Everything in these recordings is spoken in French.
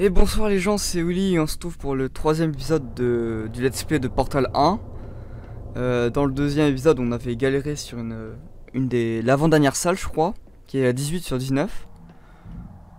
Et bonsoir les gens, c'est Willy on se trouve pour le troisième épisode de, du let's play de Portal 1. Euh, dans le deuxième épisode, on avait galéré sur une, des l'avant-dernière salle, je crois, qui est à 18 sur 19.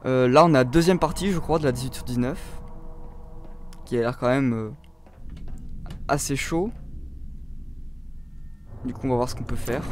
Euh, là, on a la deuxième partie, je crois, de la 18 sur 19, qui a l'air quand même euh, assez chaud. Du coup, on va voir ce qu'on peut faire.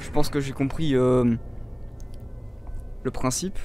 Je pense que j'ai compris le principe.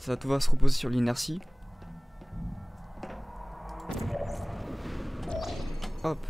Ça, tout va se reposer sur l'inertie. Hop.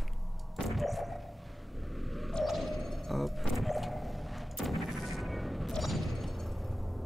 Hop.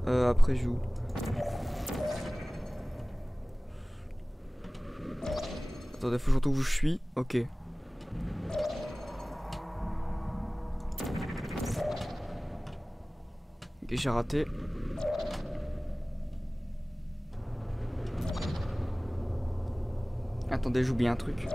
Euh, après, joue. Attendez, faut surtout où je suis. Ok. Ok, j'ai raté. Attendez, j'oublie un truc.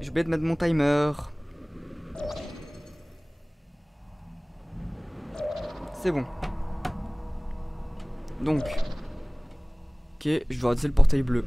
J'ai oublié de mettre mon timer. C'est bon. Donc. Ok, je dois utiliser le portail bleu.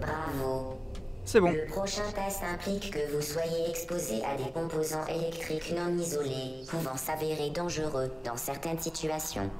Bravo. C'est bon. Le prochain test implique que vous soyez exposé à des composants électriques non isolés, pouvant s'avérer dangereux dans certaines situations.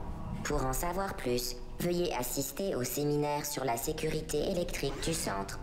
Pour en savoir plus, veuillez assister au séminaire sur la sécurité électrique du centre.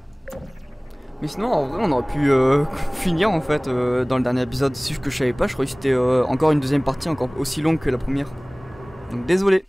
Mais sinon, en vrai, on aurait pu euh, finir en fait euh, dans le dernier épisode. Juste que je savais pas, je croyais que c'était euh, encore une deuxième partie, encore aussi longue que la première. Donc désolé.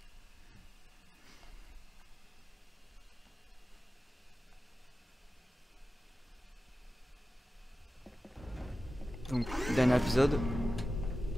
Donc, dernier épisode,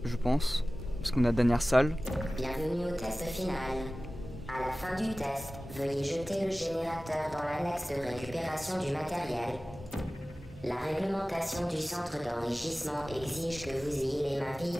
je pense. Parce qu'on a la dernière salle. Bienvenue au test final. À la fin du test, veuillez jeter le générateur dans l'annexe de récupération du matériel. La réglementation du centre d'enrichissement exige que vous ayez les mains vides.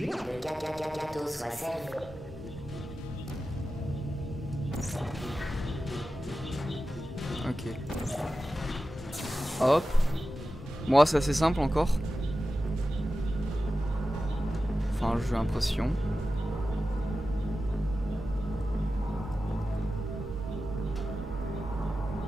Le gaga gâteau soit servi. Ok. Hop. Moi, c'est assez simple encore. Enfin, j'ai l'impression.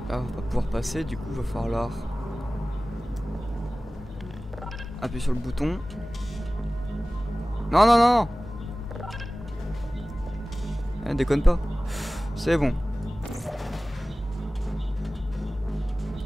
Là, on va pouvoir passer, du coup, il va falloir appuyer sur le bouton. Non, non, non Eh, déconne pas. C'est bon.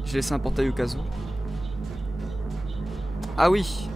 J'ai laissé un portail au cas où. Ah oui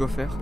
dois faire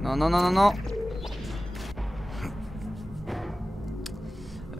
Non, non, non, non, non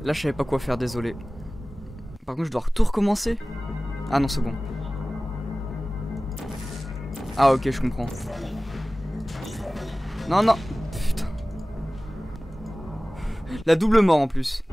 Là, je savais pas quoi faire, désolé. Par contre, je dois tout recommencer Ah non, c'est bon. Ah ok, je comprends. Non, non. La double mort en plus.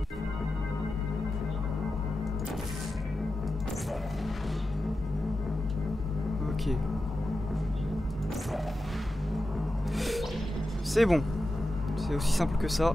C'est bon. C'est aussi simple que ça.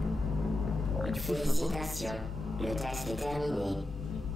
Et du coup, je Félicitations. Le test est terminé.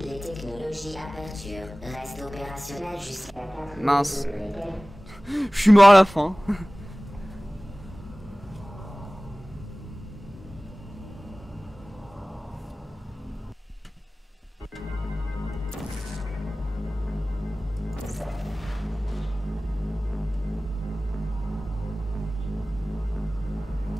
Les technologies Aperture restent opérationnelles jusqu'à... Mince. Je suis mort à la fin.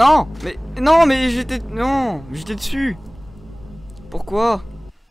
Non Mais non mais j'étais non j'étais dessus Pourquoi?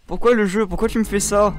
Pourquoi le jeu? Pourquoi tu me fais ça?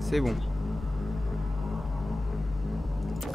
C'est bon.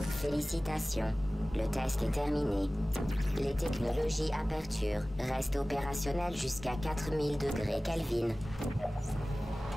Félicitations. Le test est terminé. Les technologies Aperture restent opérationnelles jusqu'à 4000 degrés Kelvin.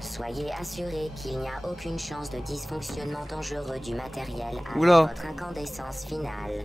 Soyez assurés qu'il n'y a aucune chance de dysfonctionnement dangereux du matériel à Oula. votre incandescence finale.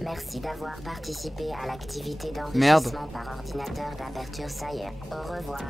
Merci d'avoir participé à l'activité d'enrichissement par ordinateur d'Aperture Sayer. Au revoir.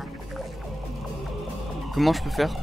Comment je peux faire?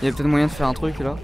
Il y a peut-être moyen de faire un truc là.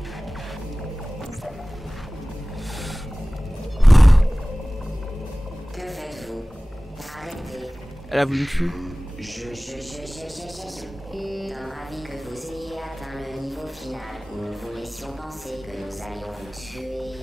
Elle a voulu me tuer. Je, je, je, sommes ravis que vous ayez atteint le niveau final où nous vous laissions penser que nous allions vous tuer.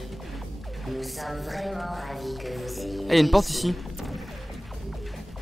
Nous sommes vraiment ravis que vous ayez. Ah, il y a une porte ici.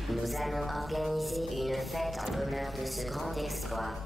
Nous allons organiser une fête en l'honneur de ce grand exploit.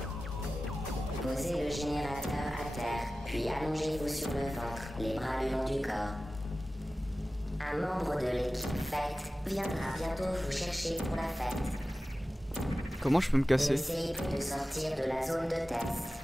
Posez le générateur à terre, puis allongez-vous sur le ventre, les bras le long du corps. Un membre de l'équipe fête viendra bientôt vous chercher pour la fête. Comment je peux me casser N'essayez plus de sortir de la zone de test.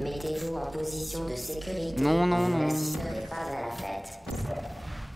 Mettez-vous en position de sécurité. Non, non, Vous non. n'assisterez pas à la fête.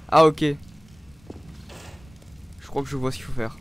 Ah ok. Je crois que je vois ce qu'il faut faire.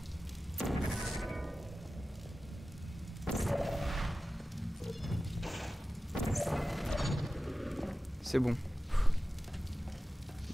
C'est bon.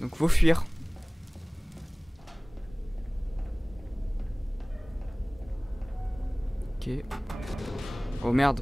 Donc faut fuir. Ok. Oh merde.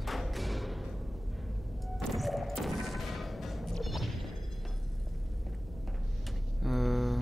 Euh...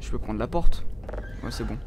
Je peux prendre la porte. Ouais, c'est bon.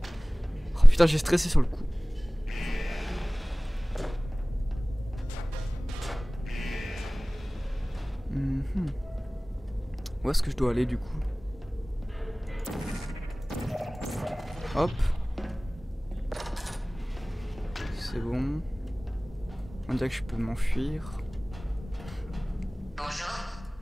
Oh putain, j'ai stressé sur le coup. Mhm. Où est-ce que je dois aller du coup Hop. C'est bon. On dirait que je peux m'enfuir. Bonjour.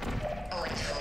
Où êtes-vous?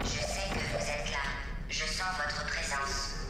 Je sais que vous êtes là. Je sens votre présence.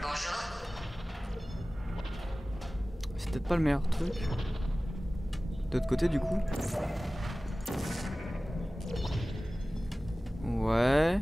Bonjour. C'est peut-être pas le meilleur truc. De l'autre côté, du coup? Ouais.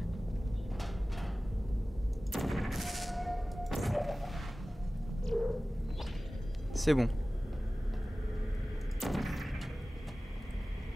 C'est bon.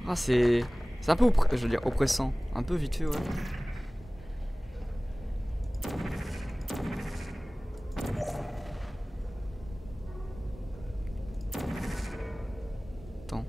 Ah, c'est. C'est un peu je veux dire oppressant. Un peu vite fait, ouais. Attends.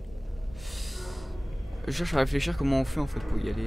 Je cherche à réfléchir comment on fait en fait pour y aller.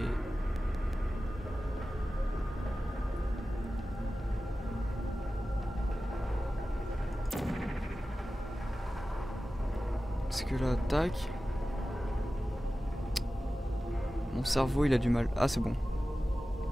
Mon cerveau il a du mal. Ah c'est bon.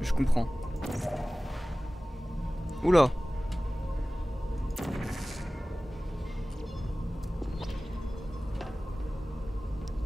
Je comprends. Oula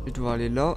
Je dois aller là.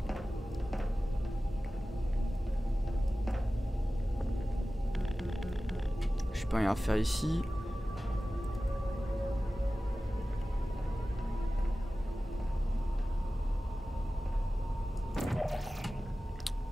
Je peux rien faire ici.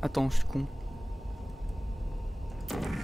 Attends, je suis con.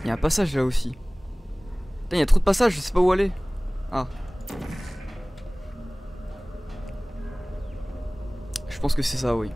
Il y a un passage là aussi. Putain, il y a trop de passages, je sais pas où aller. Ah. Je pense que c'est ça, oui.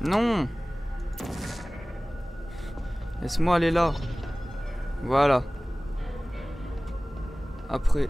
Non Laisse-moi aller là. Voilà. Après.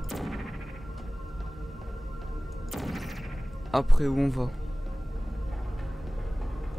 Après où on va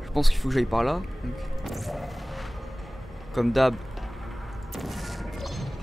Je pense qu'il faut que j'aille par là. Comme d'hab.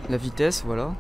La vitesse, voilà.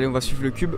Allez, on va suivre le cube.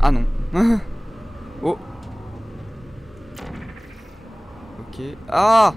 Ah non. oh. Ok. Ah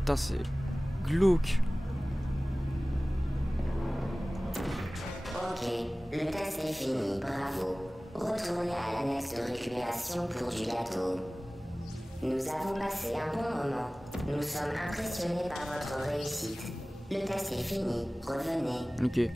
Putain, c'est glauque. Ok, le test est fini, bravo. Retournez à l'annexe de récupération pour du gâteau. Nous avons passé un bon moment. Nous sommes impressionnés par votre réussite. Le test est fini, revenez. Ok,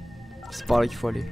c'est par là qu'il faut aller.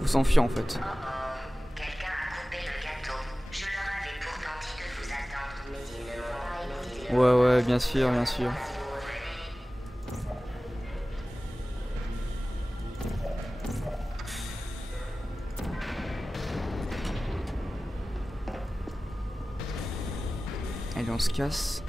Faut s'enfuir en fait. Ouais, ouais, bien sûr, bien sûr. Allez, on se casse.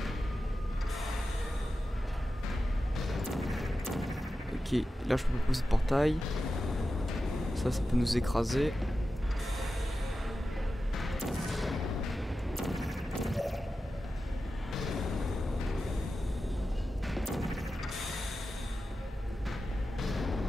Ok, là je peux pas poser de portail. Ça, ça peut nous écraser.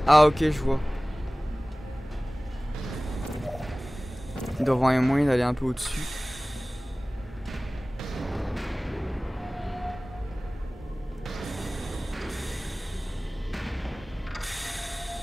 Ah ok, je vois. Il doit avoir un moyen d'aller un peu au-dessus.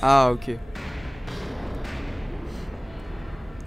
Ah ok.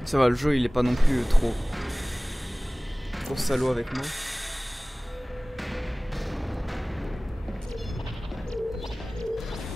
Ça va, le jeu il est pas non plus euh, trop... Trop salaud avec moi.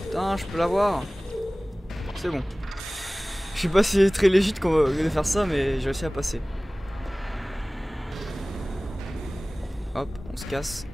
Putain, je peux l'avoir. C'est bon. Je sais pas si c'est très légit qu'on- de faire ça, mais j'ai réussi à passer. Hop, on se casse.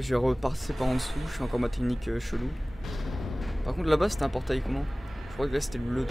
Je vais repartir par en dessous. Je fais encore ma technique euh, chelou. Par contre, là-bas, c'était un portail comment? Je crois que là, c'était le bleu.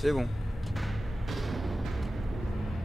C'est bon.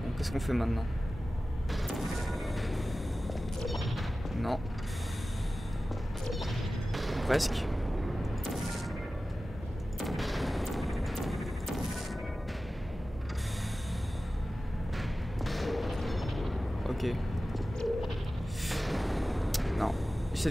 Bon, qu'est-ce qu'on fait maintenant? Non. Presque.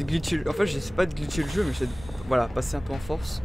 Glitcher. En fait, j'essaie pas de glitcher le jeu, mais j'essaie de... Voilà, passer un peu en force.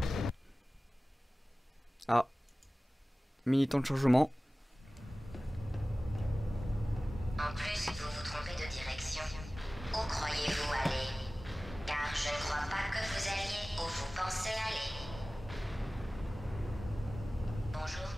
Ah. Mini temps de chargement. En plus, vous vous trompez de direction. Où croyez-vous aller? Car je ne crois pas que vous alliez où vous pensez aller. Bonjour.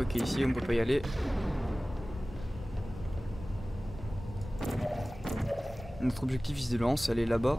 Ok, ici, on peut pas y aller. Notre objectif visiblement, c'est aller là-bas.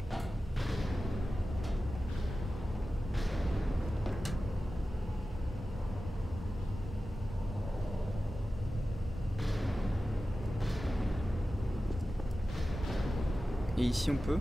Et ici on peut.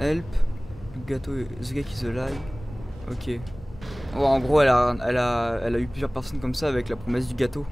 Help. Gâteau, the cake is alive. Ok. Ouais, en gros, elle a eu plusieurs personnes comme ça avec la promesse du gâteau.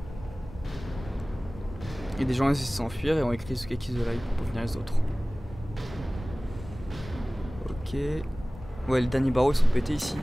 Et des gens de s'enfuir et ont écrit ce cake is alive pour prévenir les autres. Ok. Ouais, les derniers barreaux ils sont pétés ici.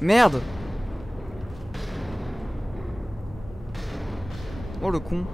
Merde Oh le con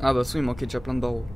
Ah bah ça il manquait déjà plein de barreaux.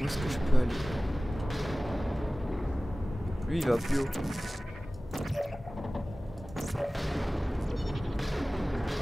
Où est-ce que je peux aller? Lui, il va plus haut.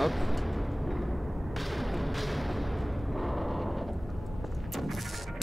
Hop.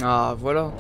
Ah, voilà.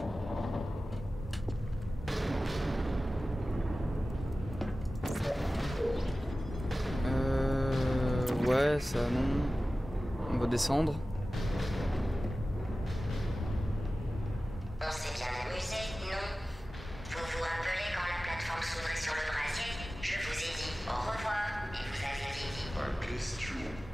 Descendre.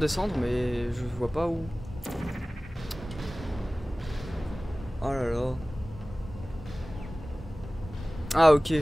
Descendre, mais je vois pas où. Oh là là. Ah, ok.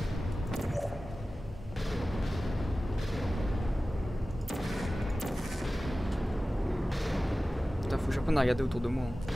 Putain, faut que j'apprenne à regarder autour de moi. hein.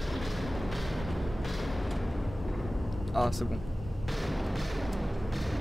Ah, c'est bon.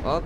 Hop.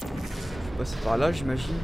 Je vais passer par là, j'imagine.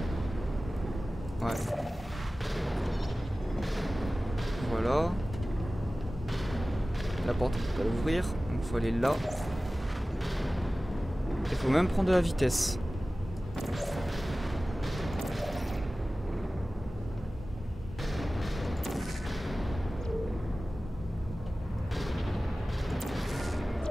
Ouais. Voilà. La porte, on peut pas l'ouvrir. Donc faut aller là. Il faut même prendre de la vitesse.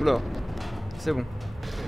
Oula, c'est bon.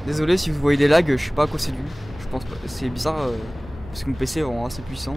Désolé si vous voyez des lags, je sais pas à quoi c'est dû. Je pense pas. C'est bizarre euh, parce que mon PC est vraiment assez puissant.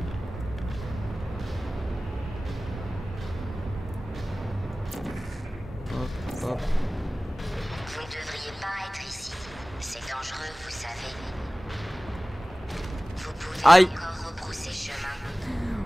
Aïe.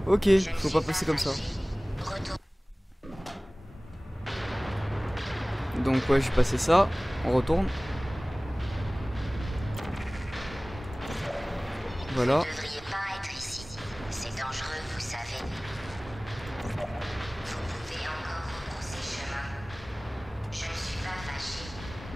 Ok, Je ne faut pas passer comme ça. Donc ouais, j'ai passé ça. On retourne. Voilà.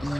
Vous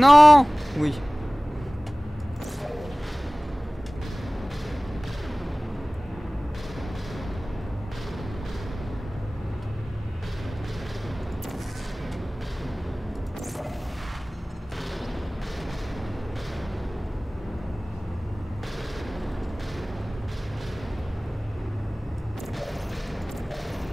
Non Oui.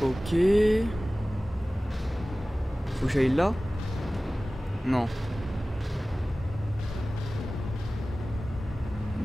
Ok. Faut là? Non.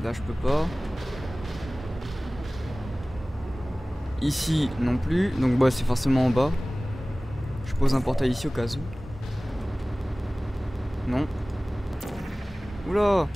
Là je peux pas. Ici non plus, donc bah c'est forcément en bas. Je pose un portail ici au cas où. Non. Oula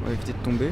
On va éviter de tomber.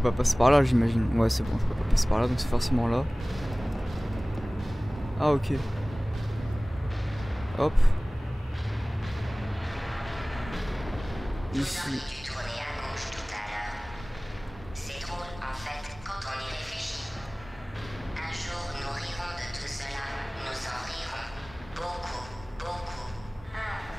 Peux pas passer par là, j'imagine. Ouais, c'est bon, je peux pas passer par là, donc c'est forcément là. Ah, ok. Hop. Ici.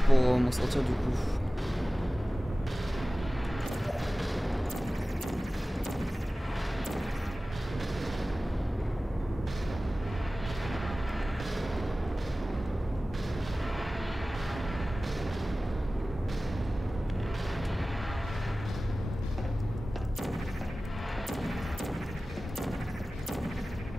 Pour m'en sortir du coup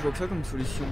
Je vois que ça comme solution.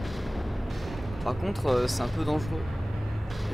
Par contre, euh, c'est un peu dangereux.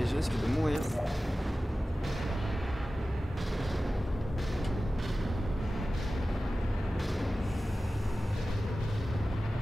Et je risque de mourir.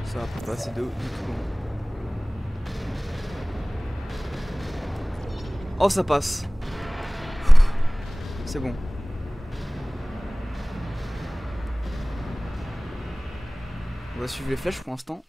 Ça va pas passer de du tout. Oh, ça passe. C'est bon. On va suivre les flèches pour l'instant.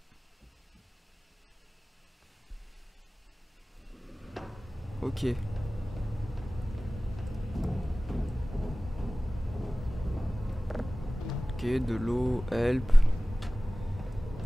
Ok. Ok, de l'eau, help.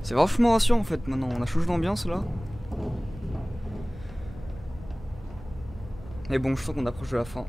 C'est vachement rassurant en fait maintenant, on a changé d'ambiance là. Et bon, je sens qu'on approche de la fin.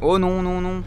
Oh non, non, non.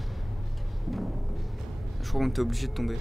Je crois qu'on était obligé de tomber.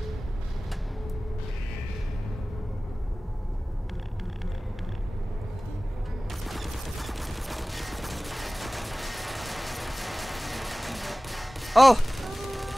Oh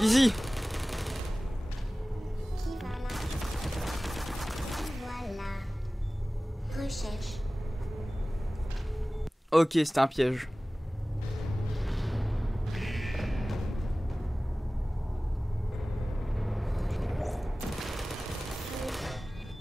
Easy. Ok, c'était un piège.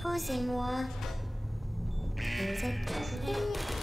Posez-moi. Vous êtes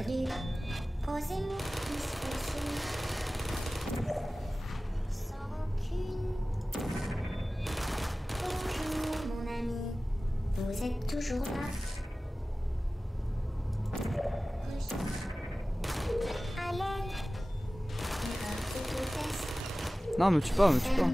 Perdue. Posez-moi. Sans rancune. Bonjour, mon ami. Vous êtes toujours là? D'autotest. Non, me tue pas, me tue pas.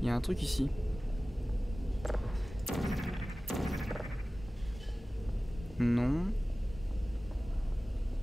Il y a un truc ici. Non.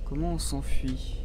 Comment on s'enfuit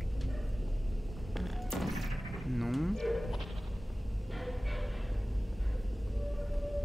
Non.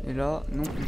Et là, non plus.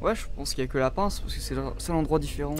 Ouais, je pense qu'il y a que la pince parce que c'est le seul endroit différent.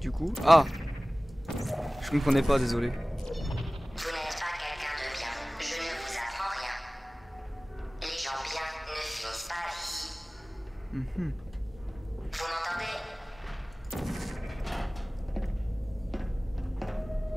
Du coup, ah, je comprenais pas, désolé. Mhm.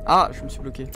Ah, je me suis bloqué.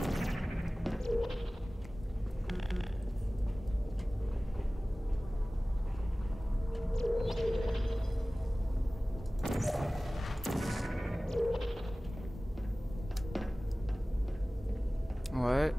Ouais.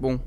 Bon,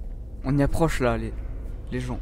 on y approche là, les gens.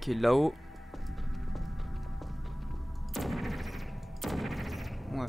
Ok, là-haut. Ouais.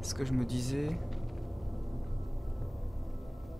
Ce que je me disais.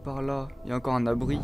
Par là, il y a encore un abri.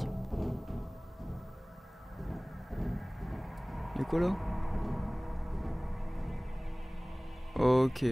Il quoi là? Ok.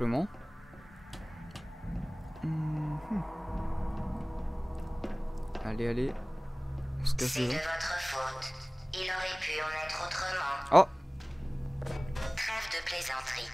Simplement. Mhm. Allez, allez. On se casse C'est de votre faute. Il aurait pu en être autrement. Oh Trêve de plaisanterie.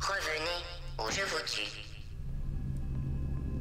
Revenez ou je vous tue.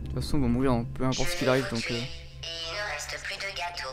De toute façon, on va mourir en peu importe ce qu'il arrive donc. euh, Et il ne reste plus de gâteau.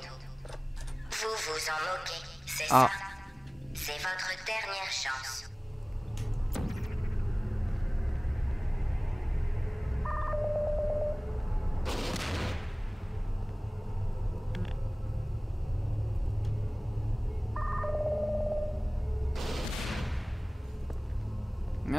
Vous vous en moquez, c'est Ah. ça C'est votre dernière chance.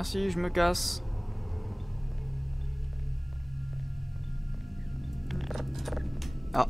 Merci, je me casse. Ah.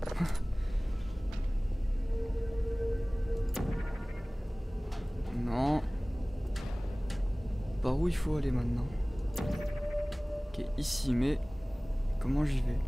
Non. Par où il faut aller maintenant Ok, ici, mais comment j'y vais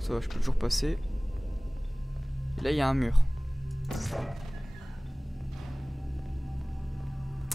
Ça va, je peux toujours passer. Là, il y a un mur.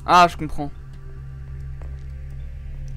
Ah, je comprends.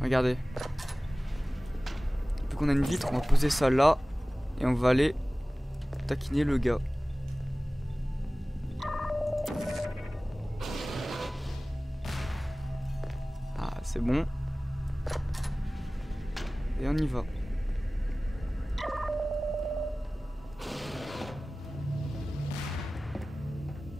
Regardez. Vu qu'on a une vitre, on va poser ça là. Et on va aller taquiner le gars. Ah, c'est bon. Et on y va.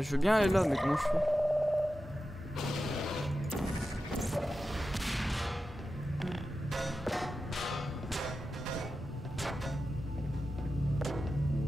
Bah je veux bien aller là, mais comment je fais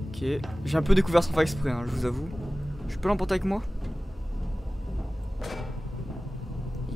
Ok, j'ai un peu découvert sans faire exprès, hein, je vous avoue. Je peux l'emporter avec moi?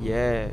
Yeah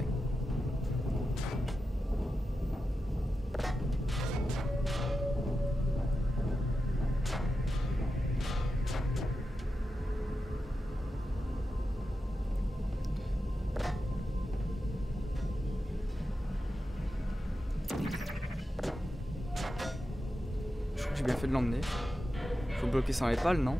sans les pales, non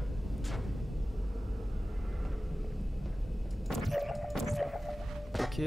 Ok.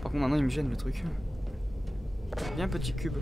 Par contre, maintenant il me gêne le truc. Viens, petit cube.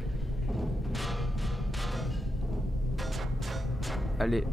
Allez.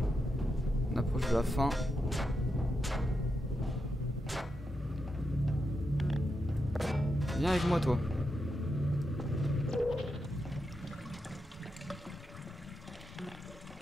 On approche de la fin. Viens avec moi, toi.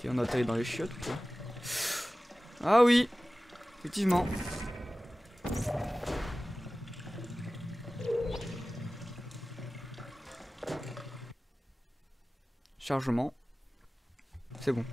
On a atterri dans les chiottes ou quoi Ah oui Effectivement. Chargement. C'est bon.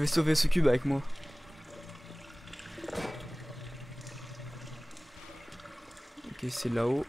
Vais sauver ce cube avec moi. Ok, c'est là-haut.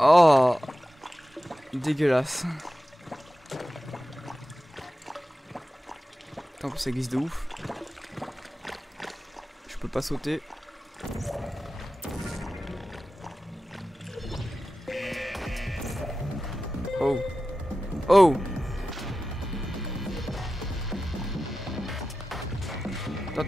Oh Dégueulasse. Attends, ça glisse de ouf. Je peux pas sauter.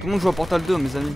Tout le monde joue à Portal 2, mes amis.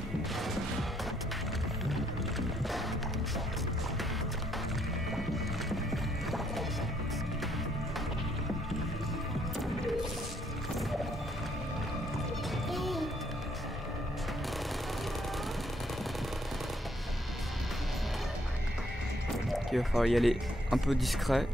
Ok, il va falloir y aller un peu discret.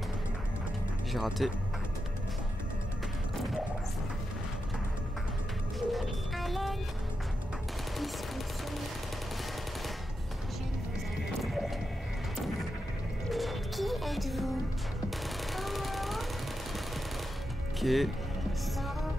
J'ai raté.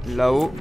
Là-haut.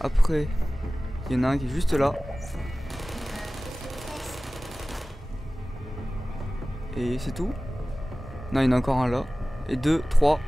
Après, il y en a un qui est juste là. Et c'est tout? Non, il y en a encore un là. Et deux, trois.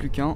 Plus qu'un.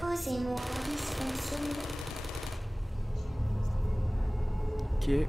Posez-moi dysfonctionne. Ok.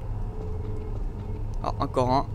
Ah, encore un.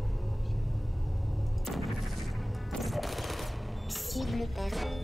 Cible.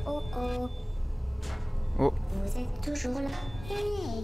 Oh oh. Oh. Vous êtes toujours là. Hey.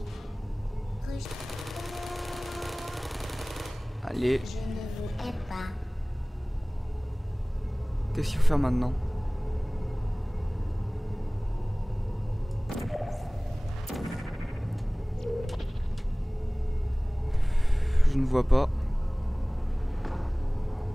Allez, qu'est-ce qu'il faut faire maintenant Je ne vois pas.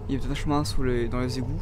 Il y a peut-être un chemin sous les, dans les égouts.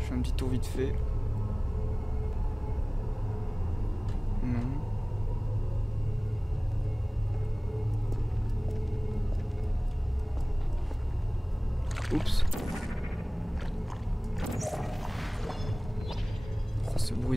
Je fais un petit tour vite fait.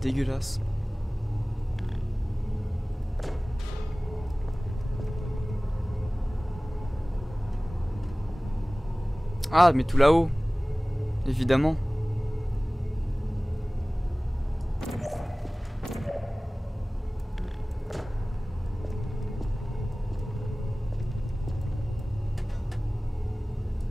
Dégueulasse. Ah, mais tout là-haut. Évidemment.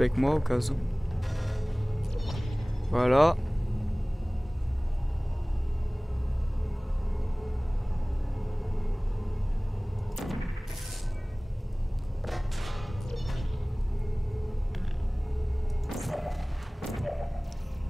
Avec moi au cas où. Voilà.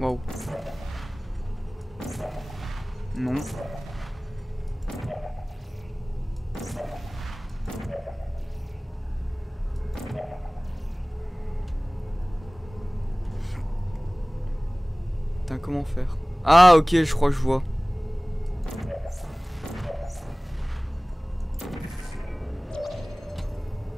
Waouh. Non. Faire Ah, ok, je crois je vois.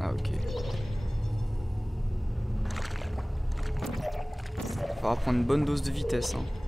Ah, ok. Faudra prendre une bonne dose de vitesse. Hein.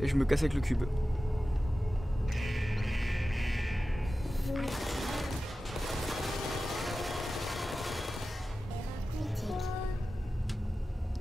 Et je me casse avec le cube.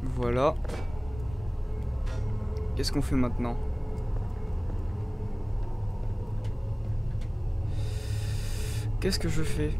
Voilà. Qu'est-ce qu'on fait maintenant? Qu'est-ce que je fais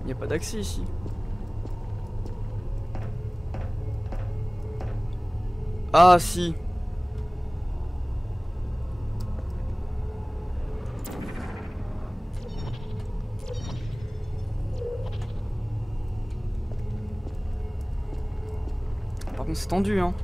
Il n'y a pas d'accès ici. Ah si. Par contre tendu hein.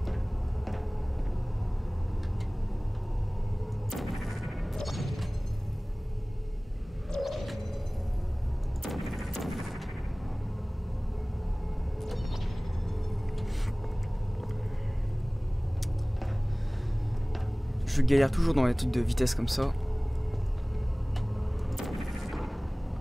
je galère toujours dans les trucs de vitesse comme ça.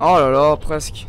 Oh là là, presque.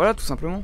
Voilà, tout simplement.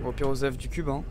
Bon, au pire aux F du cube, hein.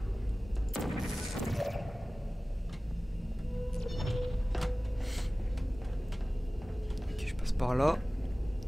Ok, je passe par là.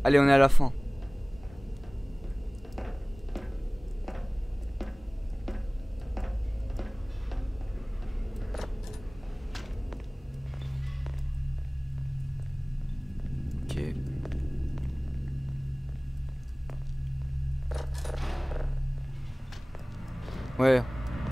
Allez, on est à la fin.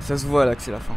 Ça se voit là que c'est la fin.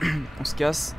On se casse.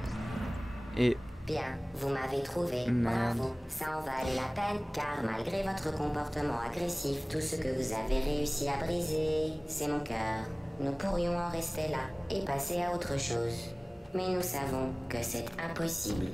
Et Bien, vous m'avez trouvé. Merde. Bravo. Ça en valait la peine, car malgré votre comportement agressif, tout ce que vous avez réussi à briser, c'est mon cœur. Nous pourrions en rester là et passer à autre chose. Mais nous savons que c'est impossible.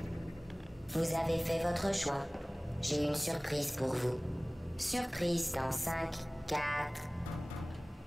Vous avez fait votre choix. J'ai une surprise pour vous. Surprise dans 5, 4.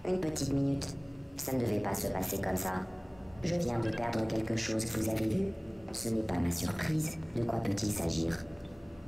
Une petite minute. Ça ne devait pas se passer comme ça. Je viens de perdre quelque chose, vous avez vu? Ce n'est pas ma surprise. De quoi peut-il s'agir?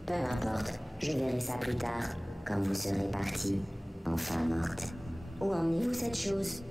Peu importe, je verrai ça plus tard, quand vous serez parti, enfin morte. Où emmenez-vous cette chose?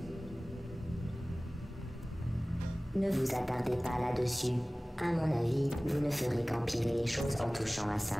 Ne vous attardez pas là-dessus. À mon avis, vous ne ferez qu'empirer les choses en touchant à ça.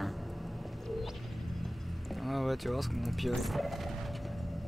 Ah ouais, tu voir ce qu'on va empirer.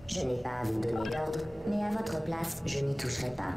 Je n'ai pas à vous donner d'ordre, mais à votre place, je n'y toucherai pas.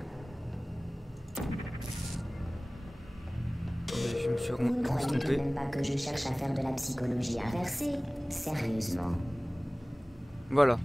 Je me suis Vous ne croyez tout de même pas que je cherche à faire de la psychologie inversée? Sérieusement. Voilà.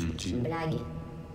Une blague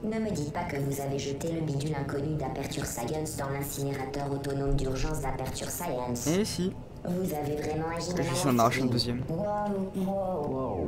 Ne me dites pas que vous avez jeté le bidule inconnu d'Aperture Science dans l'incinérateur autonome d'urgence d'Aperture Science. Et si Vous avez vraiment agi Je de civile. deuxième. Wow, wow.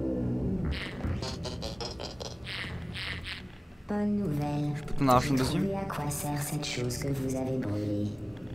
Bonne nouvelle. peux deuxième trouvé à quoi sert cette chose que vous avez brûlée?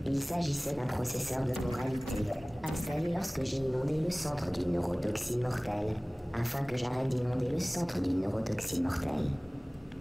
Il s'agissait d'un processeur de moralité, installé lorsque j'ai inondé le centre d'une neurotoxine mortelle, afin que j'arrête d'inonder le centre d'une neurotoxine mortelle.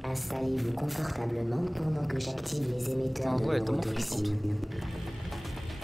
Installez-vous confortablement pendant que j'active les émetteurs de Ah ouais, t'as neurotoxine.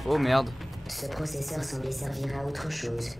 Oh merde. Ce processeur semblait servir à autre chose.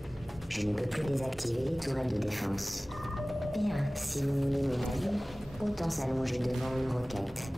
Je ne peux plus désactiver les tourelles de défense. Bien, si vous voulez mon avis, autant s'allonger devant une roquette.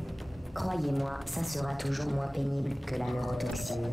Croyez-moi, ça sera toujours moins pénible que la neurotoxine.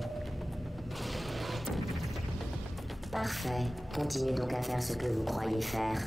Parfait. Continuez donc à faire ce que vous croyez faire.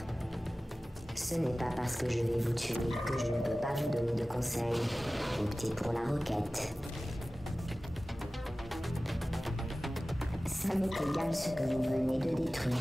Ce n'est pas parce que je vais vous tuer que je ne peux pas vous donner de conseils. Optez pour la roquette. Ça m'est égal ce que vous venez de détruire.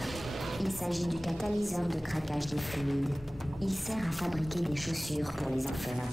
Il s'agit du catalyseur de craquage des fluides. Il sert à fabriquer des chaussures pour les orphelins.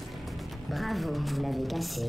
Bravo, vous l'avez cassé.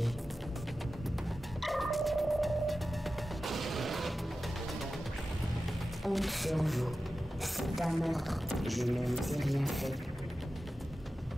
Honte sur vous. C'est un meurtre. Je ne vous ai rien fait.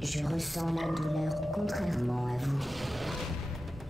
Je ressens la douleur contrairement à vous.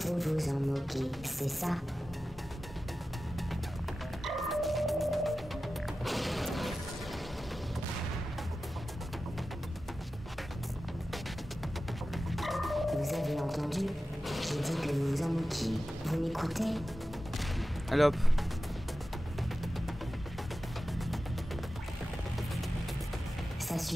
Vous vous en moquez, c'est ça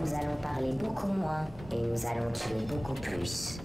nous allons parler beaucoup moins et nous allons tuer beaucoup plus.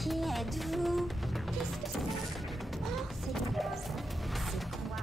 Qui êtes-vous? Qu'est-ce que c'est? Oh, c'est quoi ça? C'est quoi?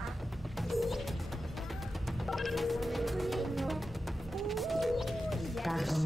Pardon.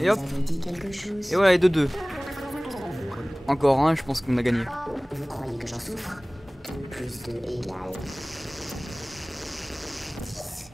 Et vous hop. dit quelque chose? Et voilà, et de deux. Encore un, je pense qu'on a gagné. Vous croyez que j'en souffre? 2 plus 2 égale 10.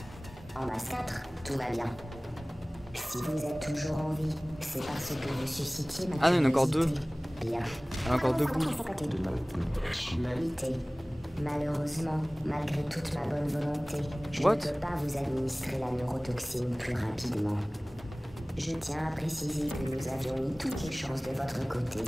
En masse 4, tout va bien. Si vous êtes toujours en vie, c'est parce que vous suscitiez ma Ah non, il y en a encore curiosité. Bien. Encore deux. Mobilité. Malheureusement, malgré toute ma bonne volonté, je What? ne peux pas vous administrer la neurotoxine plus rapidement. Je tiens à préciser que nous avions mis toutes les chances de votre côté.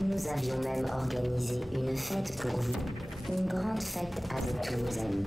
Nous avions même organisé une fête pour vous. Une grande fête avec tous nos amis.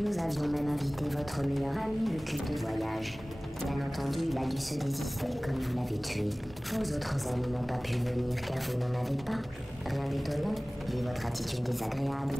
Nous avions même invité votre meilleur ami, le culte de voyage. Bien entendu, il a dû se désister comme vous l'avez tué. Vos autres amis n'ont pas pu venir car vous n'en avez pas. Rien d'étonnant, vu votre attitude désagréable.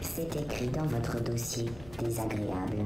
C'est écrit dans votre dossier, désagréable.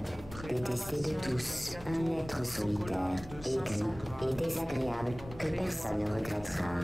Détesté de tous, un être solitaire, aigri et désagréable que personne ne regrettera.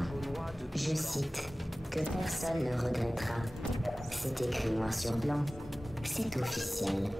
Je cite, que personne ne regrettera. C'est écrit noir sur blanc. C'est officiel.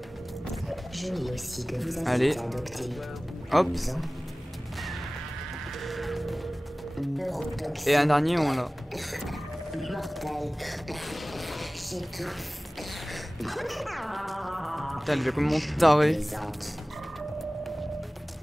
Je lis aussi que vous Allez. Hop. Et un dernier, on l'a. Putain, elle devient complètement taré. Plaisante.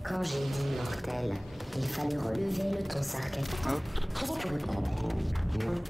Quand j'ai dit mortel, il fallait relever le ton sarcastique. Hop. Pour le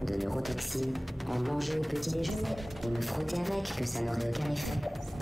de neurotoxine, en manger au petit déjeuner et me frotter avec que ça n'aurait aucun effet.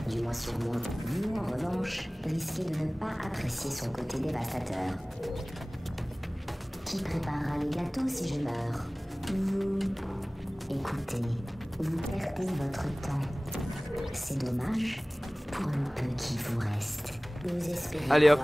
Du moins sur moi. Vous, en revanche, risquez de ne pas apprécier son côté dévastateur. Qui préparera les gâteaux si je meurs Vous. Écoutez, vous perdez votre temps. C'est dommage pour le peu qui vous reste. Allez, hop.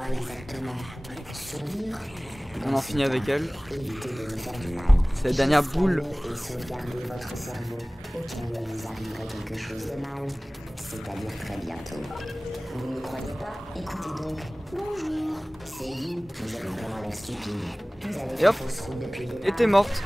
Survivre On en finit avec elle. Me. C'est la dernière boule. C'est-à-dire très bientôt. Vous ne croyez pas? Écoutez donc. Bonjour. C'est vous. Vous avez vraiment l'air stupide. Vous avez Et hop. fausse route depuis le départ. Et t'es morte.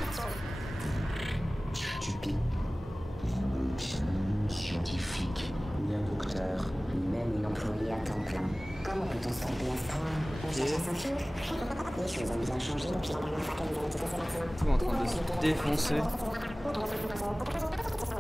Les choses ont bien changé depuis la dernière fois qu'elle nous a quitté ce bâtiment. Tout en train de se défoncer.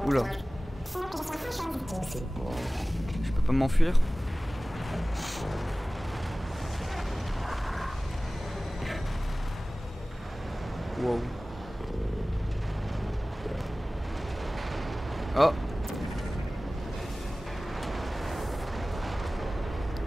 Oula, je peux pas m'enfuir. Wow. Oh.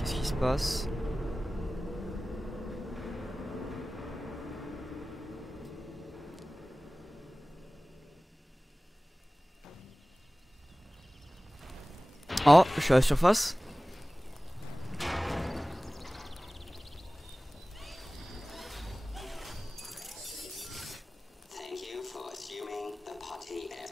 Qu'est-ce qui se passe Oh, je suis à la surface.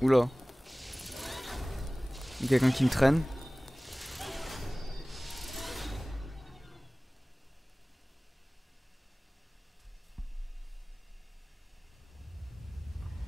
Oula. Il y a quelqu'un qui me traîne.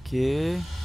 Ok.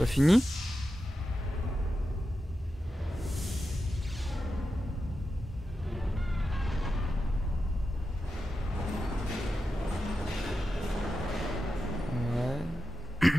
Pas fini Ouais.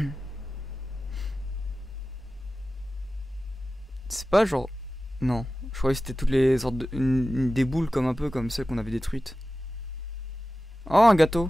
C'est pas genre. Non, je croyais que c'était toutes les sortes de. des boules comme un peu comme celles qu'on avait détruites. Oh, un gâteau.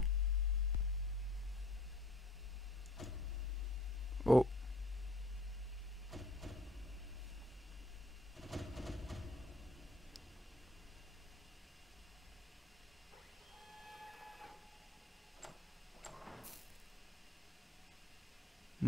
Oh.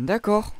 D'accord.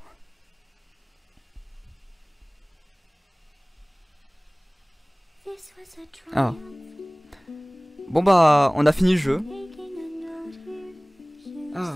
Ah. Bon bah, on a fini le jeu. Ah.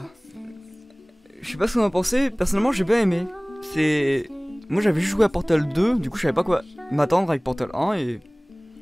Je sais pas ce qu'on a pensé, personnellement j'ai bien aimé. C'est. Moi j'avais joué à Portal 2, du coup je savais pas quoi m'attendre avec Portal 1 et.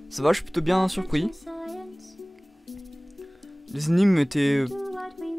Ça va, je suis plutôt bien surpris. Les énigmes étaient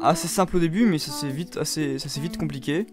assez simples au début, mais ça s'est vite, assez, ça s'est vite compliqué.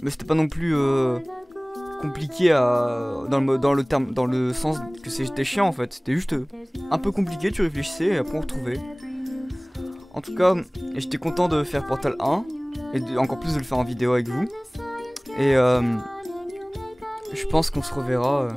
Mais c'était pas non plus euh, compliqué à, dans, le, dans, le terme, dans le sens que c'était chiant en fait. C'était juste euh, un peu compliqué, tu réfléchissais et après on retrouvait. En tout cas, j'étais content de faire Portal 1 et encore plus de le faire en vidéo avec vous. Et euh, je pense qu'on se reverra euh,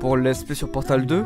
pour l'aspect sur Portal 2.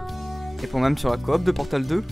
Et pour même sur la coop de Portal 2.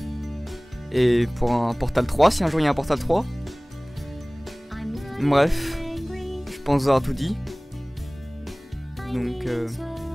Et pour un Portal 3, si un jour il y a un Portal 3. Bref, je pense avoir tout dit. Donc, euh,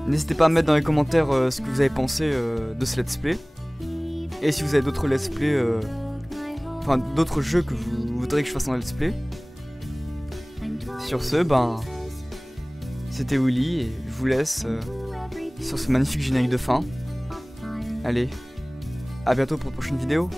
n'hésitez pas à mettre dans les commentaires euh, ce que vous avez pensé euh, de ce let's play. Et si vous avez d'autres let's play, enfin d'autres jeux que vous voudrez que je fasse en let's play. Sur ce, ben, c'était Willy et je vous laisse sur ce magnifique générique de fin. Allez, à bientôt pour une prochaine vidéo.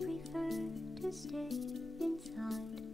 Prefer to stay inside.